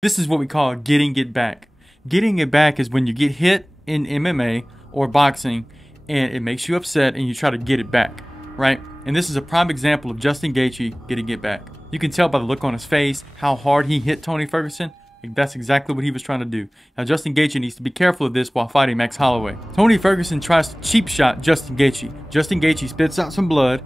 This is what we call getting it back. Getting it back is when you get hit in MMA or boxing and it makes you upset and you try to get it back, right? And this is a prime example of Justin Gaethje getting it back. You can tell by the look on his face how hard he hit Tony Ferguson. That's exactly what he was trying to do. Now Justin Gaethje needs to be careful of this while fighting Max Holloway. Tony Ferguson tries to cheap shot Justin Gaethje. Justin Gaethje spits out some blood,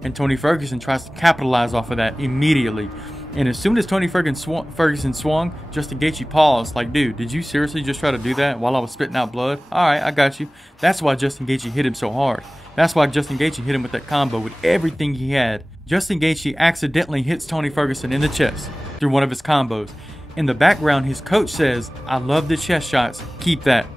and Tony Ferguson tries to capitalize off of that immediately. And as soon as Tony Ferguson swung, Justin Gaethje paused, like, dude, did you seriously just try to do that while I was spitting out blood? All right, I got you. That's why Justin Gaethje hit him so hard. That's why Justin Gaethje hit him with that combo with everything he had. Justin Gaethje accidentally hits Tony Ferguson in the chest through one of his combos. In the background, his coach says, I love the chest shots, keep that.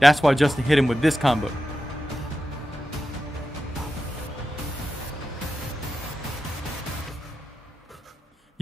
That's why Justin hit him with this combo.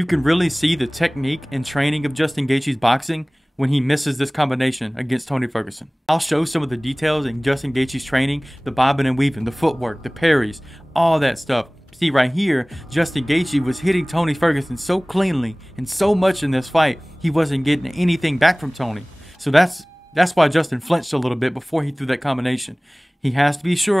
You can really see the technique and training of Justin Gaethje's boxing when he misses this combination against Tony Ferguson. I'll show some of the details in Justin Gaethje's training, the bobbing and weaving, the footwork, the parries, all that stuff. See right here, Justin Gaethje was hitting Tony Ferguson so cleanly and so much in this fight, he wasn't getting anything back from Tony. So that's that's why Justin flinched a little bit before he threw that combination. He has to be sure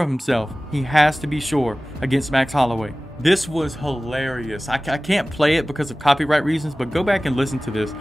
of himself. He has to be sure against Max Holloway. This was hilarious. I, I can't play it because of copyright reasons, but go back and listen to this.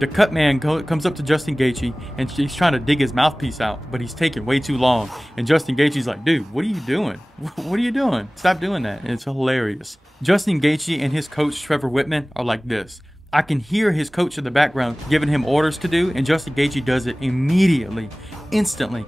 The cut man go, comes up to Justin Gaethje and he's trying to dig his mouthpiece out, but he's taking way too long. And Justin Gaethje's like, dude, what are you doing? What are you doing? Stop doing that. And it's hilarious. Justin Gaethje and his coach, Trevor Wittman, are like this. I can hear his coach in the background giving him orders to do, and Justin Gaethje does it immediately, instantly.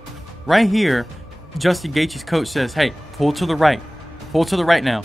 Right here, Justin Gaethje's coach says, hey, pull to the right. Pull to the right now.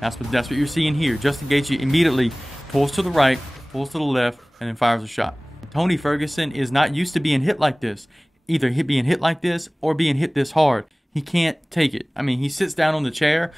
That's what that's what you're seeing here. Justin Gaethje immediately pulls to the right, pulls to the left, and then fires a shot. Tony Ferguson is not used to being hit like this. Either hit, being hit like this or being hit this hard. He can't take it. I mean, he sits down on the chair.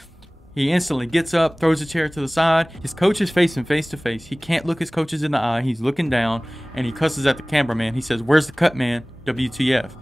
He instantly gets up, throws a chair to the side. His coach is facing face to face. He can't look his coaches in the eye. He's looking down and he cusses at the cameraman. He says, Where's the cut man? WTF.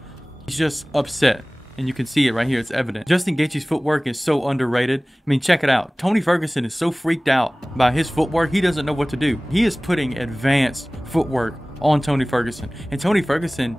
He's just upset and you can see it right here. It's evident. Justin Gaethje's footwork is so underrated. I mean, check it out. Tony Ferguson is so freaked out by his footwork, he doesn't know what to do. He is putting advanced footwork on Tony Ferguson. And Tony Ferguson,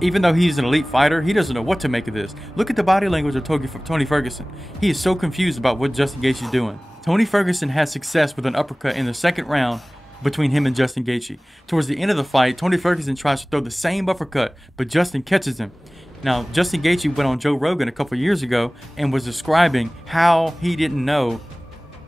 even though he's an elite fighter, he doesn't know what to make of this. Look at the body language of Tony Ferguson. He is so confused about what Justin Gaethje is doing. Tony Ferguson has success with an uppercut in the second round between him and Justin Gaethje. Towards the end of the fight, Tony Ferguson tries to throw the same uppercut, but Justin catches him. Now, Justin Gaethje went on Joe Rogan a couple years ago and was describing how he didn't know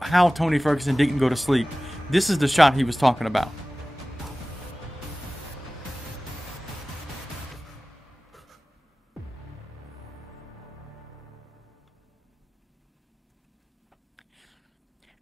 how Tony Ferguson didn't go to sleep. This is the shot he was talking about.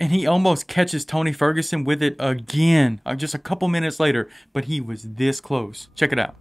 And he almost catches Tony Ferguson with it again uh, just a couple minutes later, but he was this close. Check it out.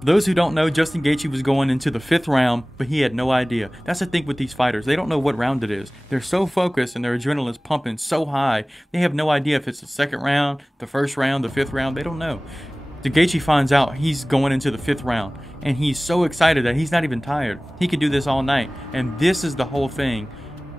those who don't know, Justin Gaethje was going into the fifth round, but he had no idea. That's the thing with these fighters. They don't know what round it is. They're so focused and their adrenaline's pumping so high. They have no idea if it's the second round, the first round, the fifth round. They don't know. The finds out he's going into the fifth round, and he's so excited that he's not even tired. He could do this all night. And this is the whole thing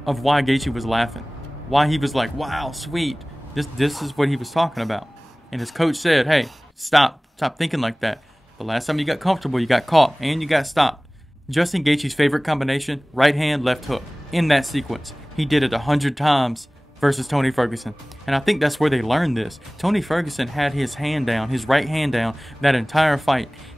of why Gaethje was laughing. Why he was like, wow, sweet. This, this is what he was talking about. And his coach said, hey, stop. Stop thinking like that. The last time you got comfortable, you got caught and you got stopped. Justin Gaethje's favorite combination, right hand, left hook. In that sequence, he did it a hundred times versus Tony Ferguson. And I think that's where they learned this. Tony Ferguson had his hand down, his right hand down, that entire fight.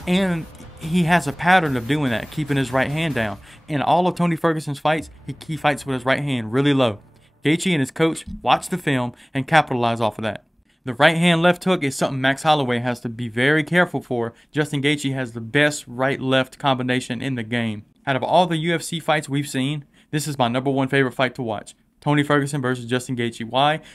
And he has a pattern of doing that, keeping his right hand down. In all of Tony Ferguson's fights, he, he fights with his right hand really low. Gaethje and his coach watch the film and capitalize off of that. The right hand left hook is something Max Holloway has to be very careful for. Justin Gaethje has the best right left combination in the game. Out of all the UFC fights we've seen, this is my number one favorite fight to watch. Tony Ferguson versus Justin Gaethje. Why?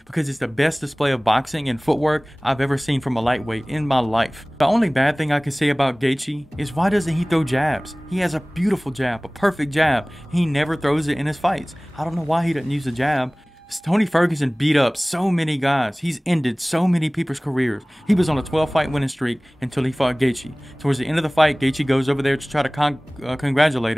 Because it's the best display of boxing and footwork I've ever seen from a lightweight in my life. The only bad thing I can say about Gaethje is why doesn't he throw jabs? He has a beautiful jab, a perfect jab. He never throws it in his fights. I don't know why he doesn't use a jab. Tony Ferguson beat up so many guys. He's ended so many people's careers. He was on a 12 fight winning streak until he fought Gaethje. Towards the end of the fight, Gaethje goes over there to try to con uh, congratulate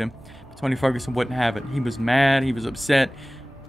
him. Tony Ferguson wouldn't have it. He was mad. He was upset.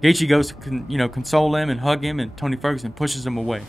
Gaethje goes to con, you know console him and hug him, and Tony Ferguson pushes him away.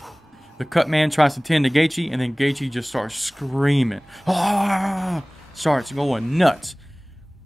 The cut man tries to tend to Gaethje, and then Gaethje just starts screaming, ah! starts going nuts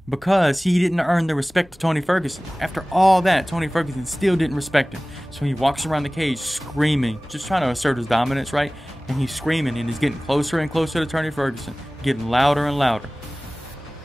because he didn't earn the respect of Tony Ferguson. After all that, Tony Ferguson still didn't respect him. So he walks around the cage screaming, just trying to assert his dominance, right? And he's screaming and he's getting closer and closer to Tony Ferguson, getting louder and louder.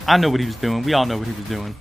I know what he was doing. We all know what he was doing.